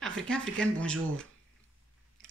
Africains, Africaines, bonjour.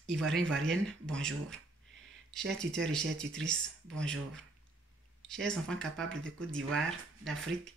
Ivoiriens, Ivoiriennes, bonjour. Chers tuteurs et chères tutrices, bonjour. Chers enfants capables de Côte d'Ivoire, d'Afrique,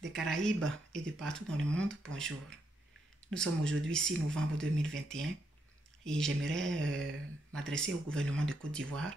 des Caraïbes et de partout dans le monde, bonjour. Nous sommes aujourd'hui 6 novembre 2021 et j'aimerais euh, m'adresser au gouvernement de Côte d'Ivoire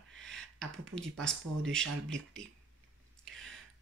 à propos du passeport de Charles Blécoudé.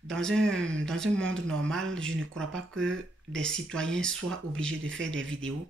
Dans un, dans un monde normal, je ne crois pas que des citoyens soient obligés de faire des vidéos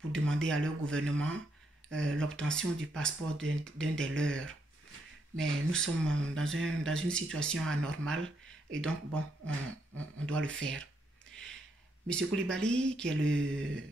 pour demander à leur gouvernement euh, l'obtention du passeport d'un des leurs. Mais nous sommes dans, un, dans une situation anormale et donc, bon, on, on doit le faire. Monsieur Koulibaly, qui est le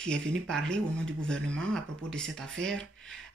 qui est venu parler au nom du gouvernement à propos de cette affaire,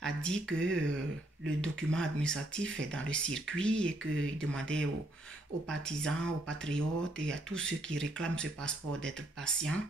a dit que euh, le document administratif est dans le circuit et qu'il demandait aux, partisans, aux patriotes et à tous ceux qui réclament ce passeport d'être patients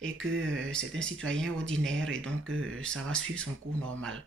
et que euh, c'est un citoyen ordinaire et donc euh, ça va suivre son cours normal.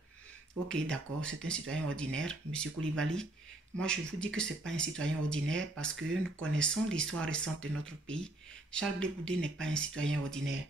Ok, d'accord, c'est un citoyen ordinaire, Monsieur Koulibaly. Moi, je vous dis que ce n'est pas un citoyen ordinaire parce que nous connaissons l'histoire récente de notre pays. Charles Blé n'est pas un citoyen ordinaire.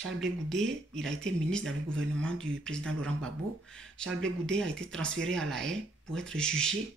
Charles Blé il a été ministre dans le gouvernement du président Laurent Gbagbo. Charles Blé a été transféré à La Haye pour être jugé.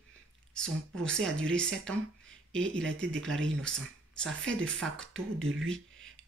Son procès a duré sept ans et il a été déclaré innocent. Ça fait de facto de lui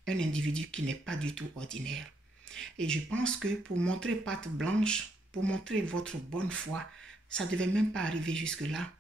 un individu qui n'est pas du tout ordinaire. Et je pense que pour montrer patte blanche, pour montrer votre bonne foi, ça ne devait même pas arriver jusque-là.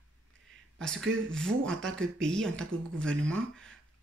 Parce que vous, en tant que pays, en tant que gouvernement,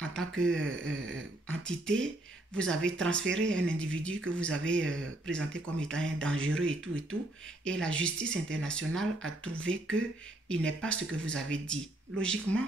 en tant qu'entité, euh, vous avez transféré un individu que vous avez euh, présenté comme étant dangereux et tout et tout, et la justice internationale a trouvé que il n'est pas ce que vous avez dit. Logiquement,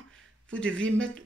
vous devriez mettre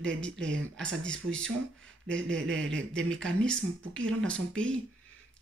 à sa disposition des mécanismes pour qu'il rentre dans son pays.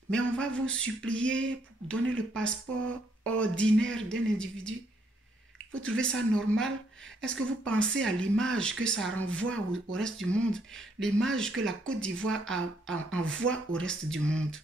Mais on va vous supplier pour donner le passeport ordinaire d'un individu. Vous trouvez ça normal? Est-ce que vous pensez à l'image que ça renvoie au, reste du monde, l'image que la Côte d'Ivoire envoie au reste du monde?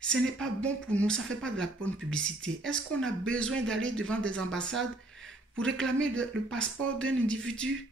Ce n'est pas bon pour nous, ça ne fait pas de la bonne publicité. Est-ce qu'on a besoin d'aller devant des ambassades pour réclamer le, passeport d'un individu?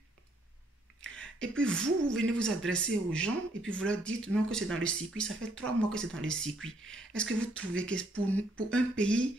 Et puis vous, vous venez vous adresser aux gens et puis vous leur dites non que c'est dans le circuit. Ça fait trois mois que c'est dans le circuit. Est-ce que vous trouvez que pour, pour un pays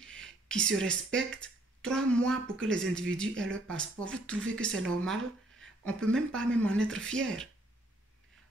qui se respecte, trois mois pour que les individus aient leur passeport, vous trouvez que c'est normal? On peut même pas même en être fier.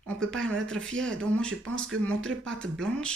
On peut pas en être fier. Donc moi, je pense que montrer patte blanche,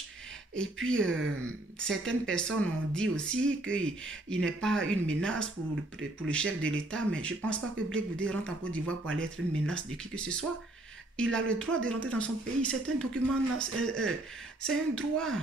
et puis euh, certaines personnes ont dit aussi qu'il il, n'est pas une menace pour pour le chef de l'État, mais je pense pas que Blé Goudé rentre en Côte d'Ivoire pour aller être une menace de qui que ce soit. Il a le droit de rentrer dans son pays. C'est un document, euh, euh, c'est un droit.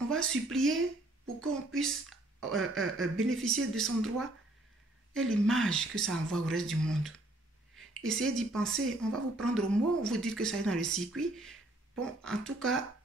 On va supplier pour qu'on puisse euh, euh, euh, bénéficier de son droit et l'image que ça envoie au reste du monde. Essayez d'y penser. On va vous prendre au mot, vous dites que ça est dans le circuit. Bon, en tout cas,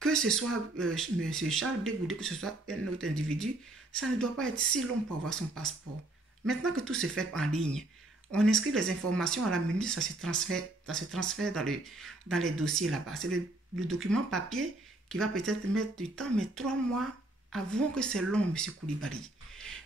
que ce soit M. Charles Dégoudé, que ce soit un autre individu, ça ne doit pas être si long pour avoir son passeport. Maintenant que tout se fait en ligne, on inscrit les informations à la minute, ça se transfère, ça se transfère dans, le, dans les dossiers là-bas. C'est le, document papier qui va peut-être mettre du temps, mais trois mois, Avouons que c'est long, M. Koulibaly.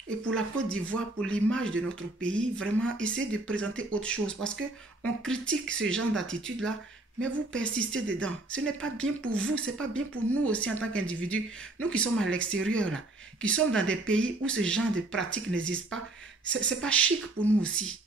Et pour la Côte d'Ivoire, pour l'image de notre pays, vraiment, essayez de présenter autre chose parce que on critique ce genre d'attitude-là, mais vous persistez dedans. Ce n'est pas bien pour vous, ce n'est pas bien pour nous aussi en tant qu'individus. Nous qui sommes à l'extérieur, qui sommes dans des pays où ce genre de pratique n'existe pas, ce n'est pas chic pour nous aussi.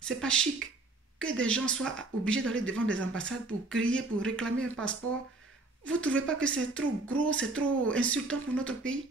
C'est pas chic que des gens soient obligés d'aller devant des ambassades pour crier, pour réclamer un passeport vous ne trouvez pas que c'est trop gros, c'est trop insultant pour notre pays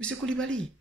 Monsieur Koulibaly,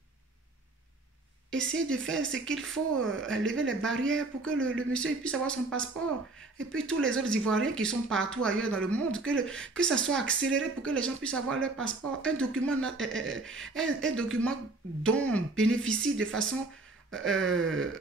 essayez de faire ce qu'il faut, euh, lever les barrières pour que le, monsieur puisse avoir son passeport. Et puis tous les autres Ivoiriens qui sont partout ailleurs dans le monde, que, que ça soit accéléré pour que les gens puissent avoir leur passeport. Un document, euh, euh, un, document dont bénéficie de façon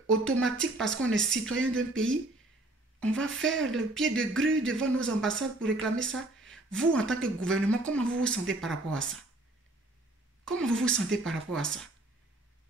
automatique parce qu'on est citoyen d'un pays. On va faire le pied de grue devant nos ambassades pour réclamer ça. Vous, en tant que gouvernement, comment vous vous sentez par rapport à ça? Comment vous vous sentez par rapport à ça?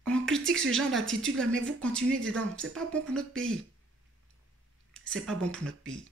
On critique ce genre d'attitude-là, mais vous continuez dedans. Ce n'est pas bon pour notre pays. Ce n'est pas bon pour notre pays.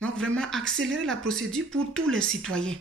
Donc, vraiment, accélérer la procédure pour tous les citoyens.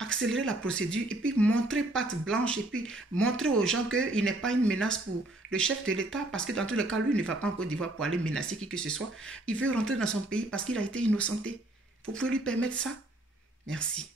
Accélérer la procédure et puis montrer patte blanche et puis montrer aux gens qu'il n'est pas une menace pour le chef de l'État parce que dans tous les cas, lui ne va pas en Côte d'Ivoire pour aller menacer qui que ce soit. Il veut rentrer dans son pays parce qu'il a été innocenté. Vous pouvez lui permettre ça? Merci.